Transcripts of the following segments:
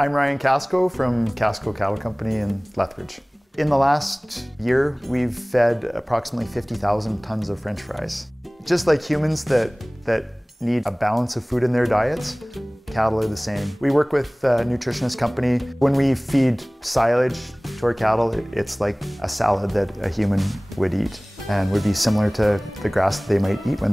I'm Ryan Kasko from Kasko Cattle Company in Lethbridge. In the last year, we've fed approximately 50,000 tons of french fries. Just like humans that, that need a balance of food in their diets, cattle are the same. We work with a nutritionist company. When we feed silage to our cattle, it's like a salad that a human would eat and would be similar to the grass that they might eat when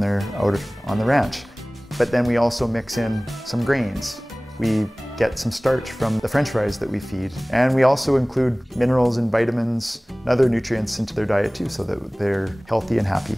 they're out on the ranch. But then we also mix in some grains. We get some starch from the french fries that we feed. And we also include minerals and vitamins and other nutrients into their diet too so that they're healthy and happy.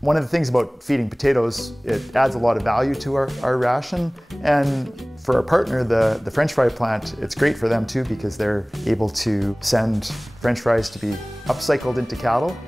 One of the things about feeding potatoes, it adds a lot of value to our, our ration. And for our partner, the, the French fry plant, it's great for them too because they're able to send French fries to be upcycled into cattle.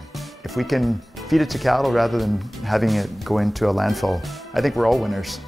If we can feed it to cattle rather than having it go into a landfill, I think we're all winners.